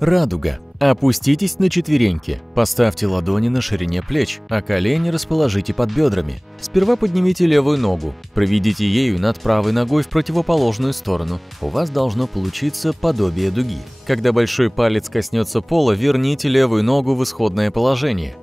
Радуга. Опуститесь на четвереньки. Поставьте ладони на ширине плеч, а колени расположите под бедрами. Сперва поднимите левую ногу. Проведите ею над правой ногой в противоположную сторону. У вас должно получиться подобие дуги. Когда большой палец коснется пола, верните левую ногу в исходное положение.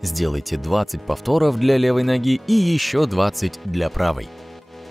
Сделайте 20 повторов для левой ноги и еще 20 для правой.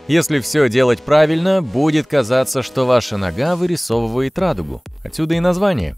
Если все делать правильно, будет казаться, что ваша нога вырисовывает радугу. Отсюда и название.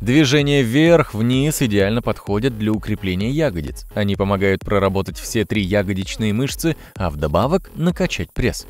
Движения вверх-вниз идеально подходят для укрепления ягодиц. Они помогают проработать все три ягодичные мышцы, а вдобавок накачать пресс.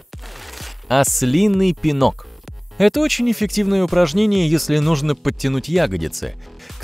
Ослиный пинок. Это очень эффективное упражнение, если нужно подтянуть ягодицы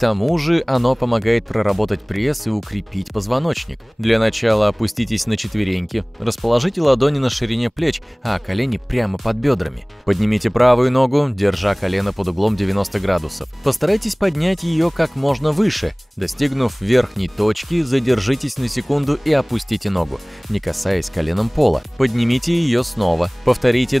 тому же оно помогает проработать пресс и укрепить позвоночник. Для начала опуститесь на четвереньки, расположите ладони на ширине плеч, а колени прямо под бедрами. Поднимите правую ногу, держа колено под углом 90 градусов. Постарайтесь поднять ее как можно выше. Достигнув верхней точки, задержитесь на секунду и опустите ногу, не касаясь коленом пола. Поднимите ее снова. Повторите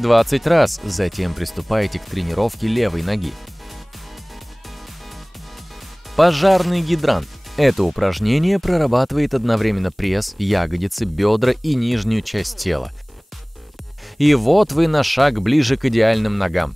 20 раз, затем приступайте к тренировке левой ноги. Пожарный гидрант. Это упражнение прорабатывает одновременно пресс, ягодицы, бедра и нижнюю часть тела. И вот вы на шаг ближе к идеальным ногам.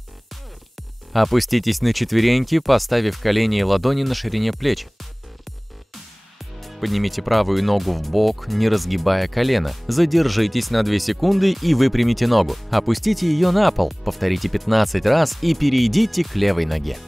Опуститесь на четвереньки, поставив колени и ладони на ширине плеч. Поднимите правую ногу в бок, не разгибая колено. Задержитесь на 2 секунды и выпрямите ногу. Опустите ее на пол, повторите 15 раз и перейдите к левой ноге.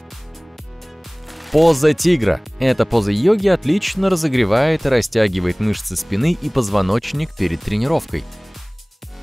Поза тигра. Эта поза йоги отлично разогревает и растягивает мышцы спины и позвоночник перед тренировкой.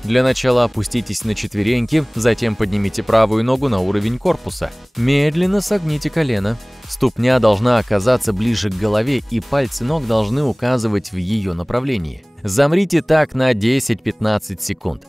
Для начала опуститесь на четвереньки, затем поднимите правую ногу на уровень корпуса. Медленно согните колено. Ступня должна оказаться ближе к голове, и пальцы ног должны указывать в ее направлении. Замрите так на 10-15 секунд.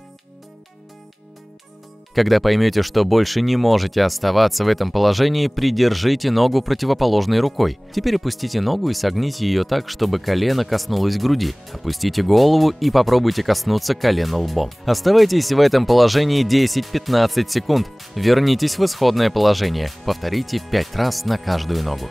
Когда поймете, что больше не можете оставаться в этом положении, придержите ногу противоположной рукой. Теперь опустите ногу и согните ее так, чтобы колено коснулось груди. Опустите голову и попробуйте коснуться колена лбом. Оставайтесь в этом положении 10-15 секунд. Вернитесь в исходное положение. Повторите 5 раз на каждую ногу.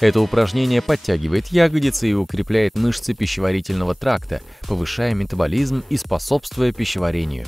Это упражнение подтягивает ягодицы и укрепляет мышцы пищеварительного тракта, повышая метаболизм и способствуя пищеварению.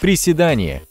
Приседание.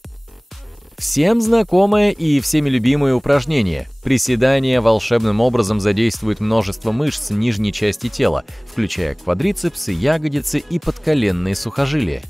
Всем знакомое и всеми любимое упражнение. Приседание волшебным образом задействует множество мышц нижней части тела, включая квадрицепсы, ягодицы и подколенные сухожилия.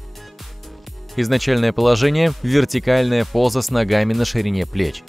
Изначальное положение – вертикальная поза с ногами на ширине плеч.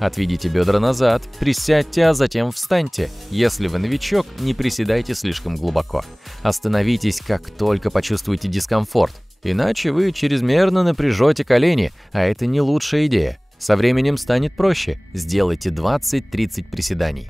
Отведите бедра назад, присядьте, а затем встаньте. Если вы новичок, не приседайте слишком глубоко. Остановитесь, как только почувствуете дискомфорт. Иначе вы чрезмерно напряжете колени, а это не лучшая идея. Со временем станет проще. Сделайте 20-30 приседаний.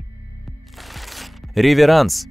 Реверанс.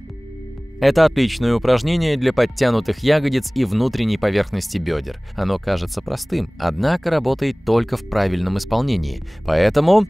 Это отличное упражнение для подтянутых ягодиц и внутренней поверхности бедер. Оно кажется простым, однако работает только в правильном исполнении. Поэтому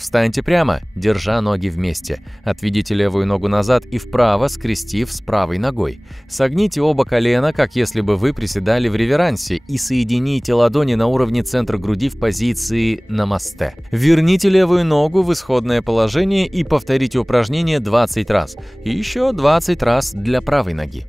Встаньте прямо, держа ноги вместе. Отведите левую ногу назад и вправо, скрестив с правой ногой. Согните оба колена, как если бы вы приседали в реверансе, и соедините ладони на уровне центра груди в позиции намасте. Верните левую ногу в исходное положение и повторите упражнение 20 раз. И еще 20 раз для правой ноги.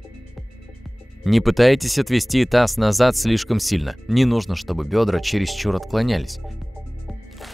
Не пытайтесь отвести таз назад слишком сильно. Не нужно, чтобы бедра чересчур отклонялись.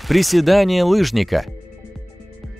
Приседание лыжника.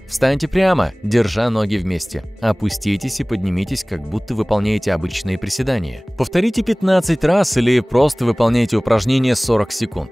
Встаньте прямо, держа ноги вместе. Опуститесь и поднимитесь, как будто выполняете обычные приседания. Повторите 15 раз или просто выполняйте упражнение 40 секунд.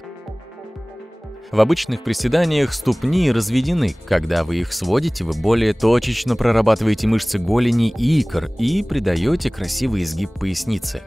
В обычных приседаниях ступни разведены. Когда вы их сводите, вы более точечно прорабатываете мышцы голени и икр и придаете красивый изгиб поясницы.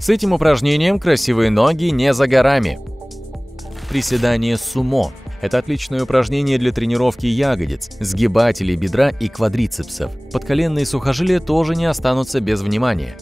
С этим упражнением красивые ноги не за горами. Приседание сумо. Это отличное упражнение для тренировки ягодиц, сгибателей бедра и квадрицепсов. Подколенные сухожилия тоже не останутся без внимания.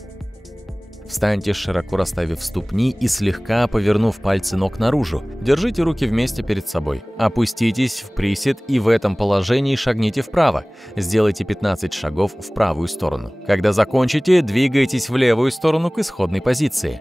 Встаньте, широко расставив ступни и слегка повернув пальцы ног наружу. Держите руки вместе перед собой. Опуститесь в присед и в этом положении шагните вправо. Сделайте 15 шагов в правую сторону. Когда закончите, двигайтесь в левую сторону к исходной позиции.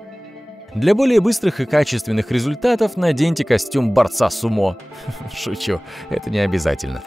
Для более быстрых и качественных результатов наденьте костюм борца сумо. Шучу, это не обязательно.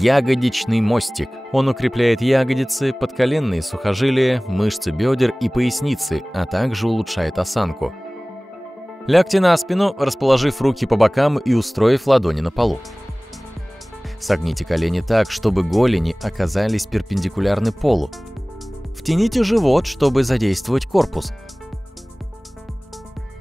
Ягодичный мостик. Он укрепляет ягодицы, подколенные сухожилия, мышцы бедер и поясницы, а также улучшает осанку. Лягте на спину, расположив руки по бокам и устроив ладони на полу. Согните колени так, чтобы голени оказались перпендикулярны полу. Втяните живот, чтобы задействовать корпус.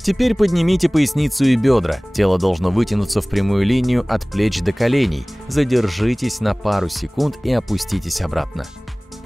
Теперь поднимите поясницу и бедра. Тело должно вытянуться в прямую линию от плеч до коленей. Задержитесь на пару секунд и опуститесь обратно.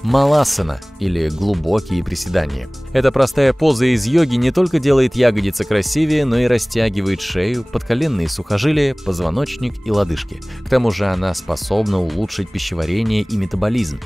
Маласана или глубокие приседания. Эта простая поза из йоги не только делает ягодицы красивее, но и растягивает шею, подколенные сухожилия, позвоночник и лодыжки. К тому же она способна улучшить пищеварение и метаболизм.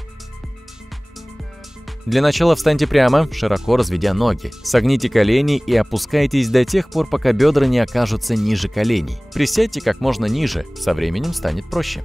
Для начала встаньте прямо, широко разведя ноги. Согните колени и опускайтесь до тех пор, пока бедра не окажутся ниже коленей. Присядьте как можно ниже, со временем станет проще.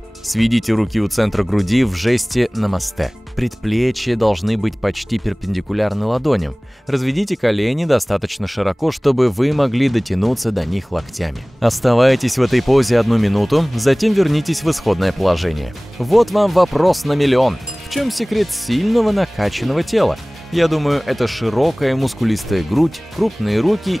Сведите руки у центра груди в жесте намасте. Предплечья должны быть почти перпендикулярны ладоням. Разведите колени достаточно широко, чтобы вы могли дотянуться до них локтями. Оставайтесь в этой позе одну минуту, затем вернитесь в исходное положение. Вот вам вопрос на миллион чем секрет сильного накачанного тела? Я думаю, это широкая мускулистая грудь, крупные руки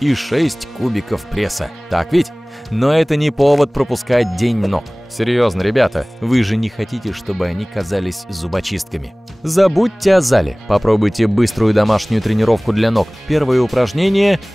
и 6 кубиков пресса. Так ведь? Но это не повод пропускать день ног. Серьезно, ребята, вы же не хотите, чтобы они казались зубочистками. Забудьте о зале. Попробуйте быструю домашнюю тренировку для ног. Первое упражнение –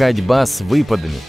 ходьба с выпадами.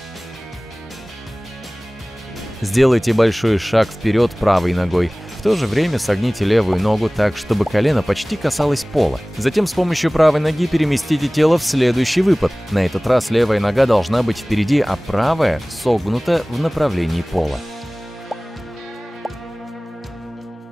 Сделайте большой шаг вперед правой ногой. В то же время согните левую ногу так, чтобы колено почти касалось пола. Затем с помощью правой ноги переместите тело в следующий выпад. На этот раз левая нога должна быть впереди, а правая согнута в направлении пола.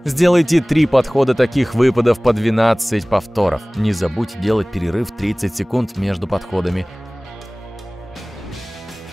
Сделайте три подхода таких выпадов по 12 повторов. Не забудьте делать перерыв 30 секунд между подходами.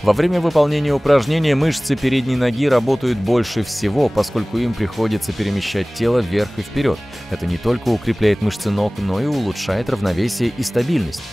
Во время выполнения упражнения мышцы передней ноги работают больше всего, поскольку им приходится перемещать тело вверх и вперед. Это не только укрепляет мышцы ног, но и улучшает равновесие и стабильность.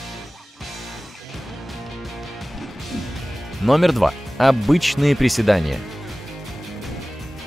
Номер два. Обычные приседания.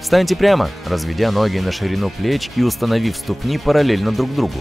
Встаньте прямо, разведя ноги на ширину плеч и установив ступни параллельно друг другу.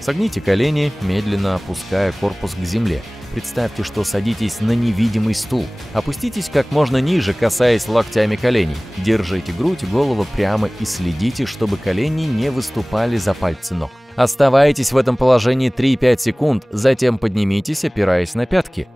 Согните колени, медленно опуская корпус к земле. Представьте, что садитесь на невидимый стул. Опуститесь как можно ниже, касаясь локтями коленей. Держите грудь, голову прямо и следите, чтобы колени не выступали за пальцы ног. Оставайтесь в этом положении 3-5 секунд, затем поднимитесь, опираясь на пятки.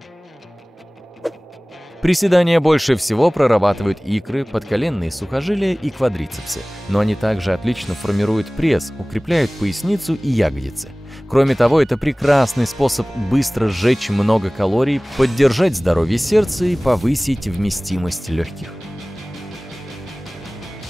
Приседания больше всего прорабатывают икры, подколенные сухожилия и квадрицепсы, но они также отлично формируют пресс, укрепляют поясницу и ягодицы. Кроме того, это прекрасный способ быстро сжечь много калорий, поддержать здоровье сердца и повысить вместимость легких.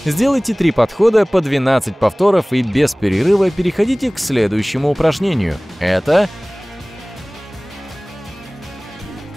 Сделайте три подхода по 12 повторов и без перерыва переходите к следующему упражнению. Это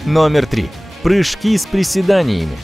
номер три. Прыжки с приседаниями.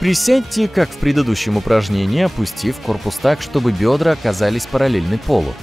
Присядьте, как в предыдущем упражнении, опустив корпус так, чтобы бедра оказались параллельны полу.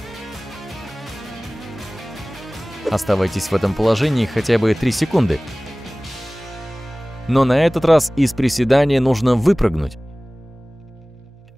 Оставайтесь в этом положении хотя бы 3 секунды. Но на этот раз из приседания нужно выпрыгнуть.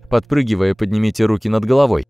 Подпрыгивая, поднимите руки над головой.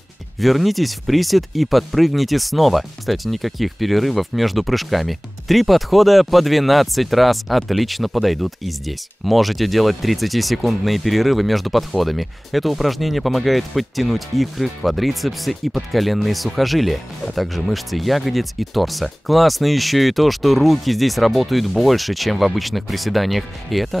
Вернитесь в присед и подпрыгните снова. Кстати, никаких перерывов между прыжками. Три подхода по 12 раз отлично подойдут и здесь. Можете делать 30-секундные перерывы между подходами. Это упражнение помогает подтянуть икры, квадрицепсы и подколенные сухожилия, а также мышцы ягодиц и торса. Классно еще и то, что руки здесь работают больше, чем в обычных приседаниях, и это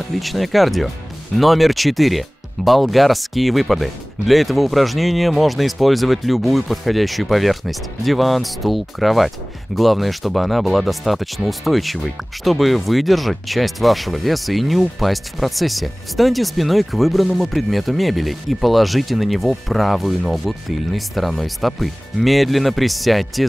отличное кардио. Номер 4. Болгарские выпады. Для этого упражнения можно использовать любую подходящую поверхность – диван, стул, кровать. Главное, чтобы она была достаточно устойчивой, чтобы выдержать часть вашего веса и не упасть в процессе. Встаньте спиной к выбранному предмету мебели и положите на него правую ногу тыльной стороной стопы. Медленно присядьте,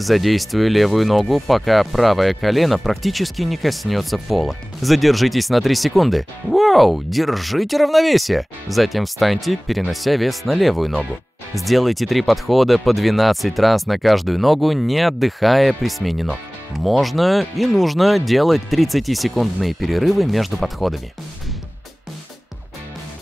задействуя левую ногу, пока правое колено практически не коснется пола. Задержитесь на 3 секунды. Вау, держите равновесие! Затем встаньте, перенося вес на левую ногу. Сделайте три подхода по 12 раз на каждую ногу, не отдыхая при смене ног. Можно и нужно делать 30-секундные перерывы между подходами.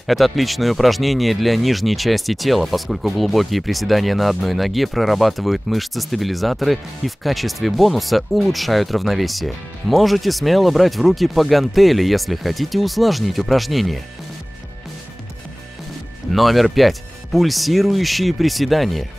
Это отличное упражнение для нижней части тела, поскольку глубокие приседания на одной ноге прорабатывают мышцы-стабилизаторы и в качестве бонуса улучшают равновесие. Можете смело брать в руки по гантели, если хотите усложнить упражнение. Номер 5. Пульсирующие приседания.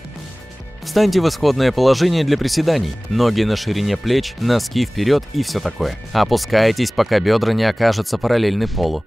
Встаньте в исходное положение для приседаний. Ноги на ширине плеч, носки вперед и все такое. Опускайтесь, пока бедра не окажутся параллельны полу.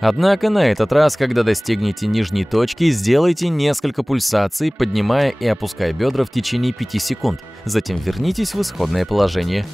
Однако на этот раз, когда достигнете нижней точки, сделайте несколько пульсаций, поднимая и опуская бедра в течение 5 секунд. Затем вернитесь в исходное положение.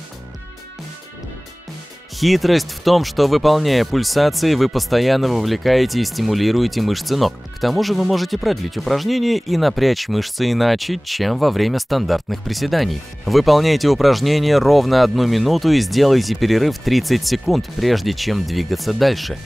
Хитрость в том, что выполняя пульсации, вы постоянно вовлекаете и стимулируете мышцы ног. К тому же вы можете продлить упражнение и напрячь мышцы иначе, чем во время стандартных приседаний. Выполняйте упражнение ровно одну минуту и сделайте перерыв 30 секунд, прежде чем двигаться дальше.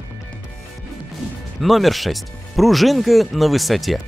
Номер 6. Пружинка на высоте.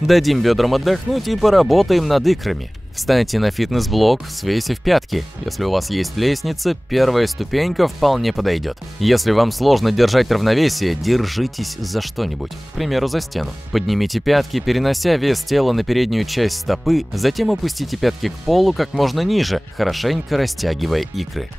Дадим бедрам отдохнуть и поработаем над икрами. Встаньте на фитнес-блок, свесив пятки. Если у вас есть лестница, первая ступенька вполне подойдет. Если вам сложно держать равновесие, держитесь за что-нибудь, к примеру, за стену. Поднимите пятки, перенося вес тела на переднюю часть стопы, затем опустите пятки к полу как можно ниже, хорошенько растягивая икры.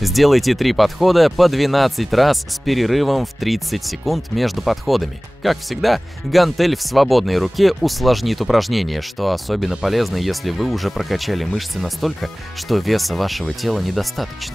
Сделайте три подхода по 12 раз с перерывом в 30 секунд между подходами. Как всегда, гантель в свободной руке усложнит упражнение, что особенно полезно, если вы уже прокачали мышцы настолько, что веса вашего тела недостаточно.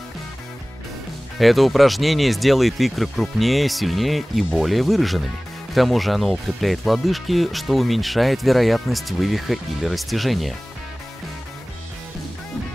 Это упражнение сделает икры крупнее, сильнее и более выраженными. К тому же оно укрепляет лодыжки, что уменьшает вероятность вывиха или растяжения.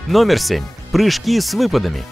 Номер 7. Прыжки с выпадами.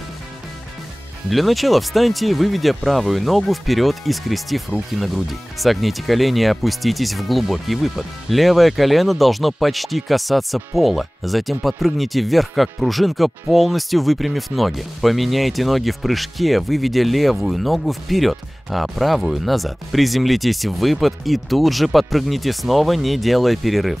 Для начала встаньте, выведя правую ногу вперед и скрестив руки на груди. Согните колени и опуститесь в глубокий выпад. Левое колено должно почти касаться пола. Затем подпрыгните вверх, как пружинка, полностью выпрямив ноги. Поменяйте ноги в прыжке, выведя левую ногу вперед, а правую назад. Приземлитесь в выпад и тут же подпрыгните снова, не делая перерыв.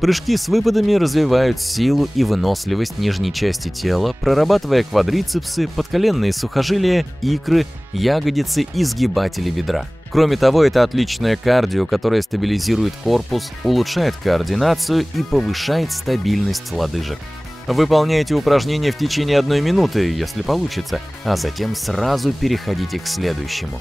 Прыжки с выпадами развивают силу и выносливость нижней части тела, прорабатывая квадрицепсы, подколенные сухожилия, икры, ягодицы и сгибатели бедра. Кроме того, это отличное кардио, которое стабилизирует корпус, улучшает координацию и повышает стабильность лодыжек. Выполняйте упражнения в течение одной минуты, если получится, а затем сразу переходите к следующему.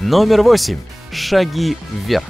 Номер 8. Шаги вверх.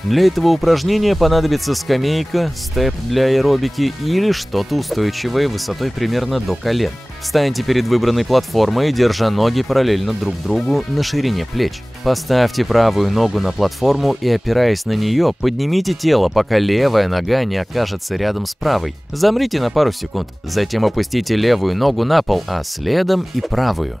Для этого упражнения понадобится скамейка, степ для аэробики или что-то устойчивое высотой примерно до колен. Встаньте перед выбранной платформой, держа ноги параллельно друг другу на ширине плеч. Поставьте правую ногу на платформу и, опираясь на нее, поднимите тело, пока левая нога не окажется рядом с правой. Замрите на пару секунд, затем опустите левую ногу на пол, а следом и правую.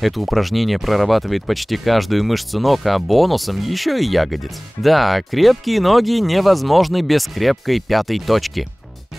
Это упражнение прорабатывает почти каждую мышцу ног, а бонусом еще и ягодиц. Да, крепкие ноги невозможны без крепкой пятой точки.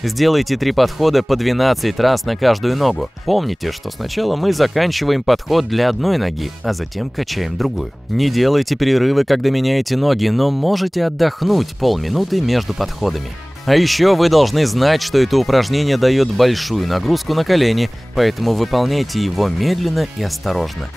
Сделайте три подхода по 12 раз на каждую ногу. Помните, что сначала мы заканчиваем подход для одной ноги, а затем качаем другую. Не делайте перерывы, когда меняете ноги, но можете отдохнуть полминуты между подходами. А еще вы должны знать, что это упражнение дает большую нагрузку на колени, поэтому выполняйте его медленно и осторожно.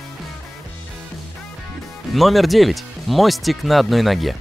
Номер 9. Мостик на одной ноге.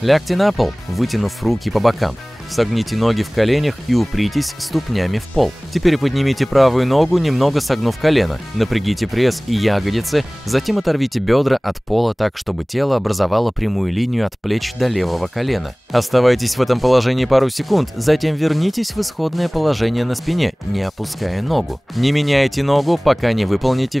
Лягте на пол, вытянув руки по бокам. Согните ноги в коленях и упритесь ступнями в пол. Теперь поднимите правую ногу, немного согнув колено. Напрягите пресс и ягодицы, затем оторвите бедра от пола так, чтобы тело образовало прямую линию от плеч до левого колена. Оставайтесь в этом положении пару секунд, затем вернитесь в исходное положение на спине, не опуская ногу. Не меняйте ногу, пока не выполните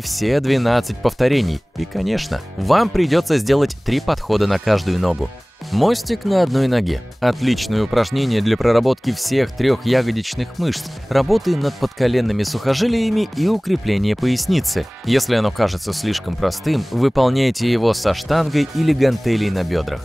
все 12 повторений. И, конечно, вам придется сделать 3 подхода на каждую ногу. Мостик на одной ноге. Отличное упражнение для проработки всех трех ягодичных мышц, работы над подколенными сухожилиями и укрепления поясницы. Если оно кажется слишком простым, выполняйте его со штангой или гантелей на бедрах.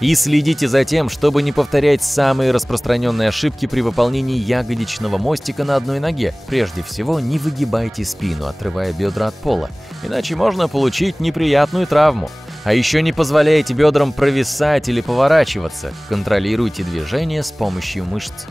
И следите за тем, чтобы не повторять самые распространенные ошибки при выполнении ягодичного мостика на одной ноге. Прежде всего, не выгибайте спину, отрывая бедра от пола, иначе можно получить неприятную травму. А еще не позволяйте бедрам провисать или поворачиваться, контролируйте движение с помощью мышц.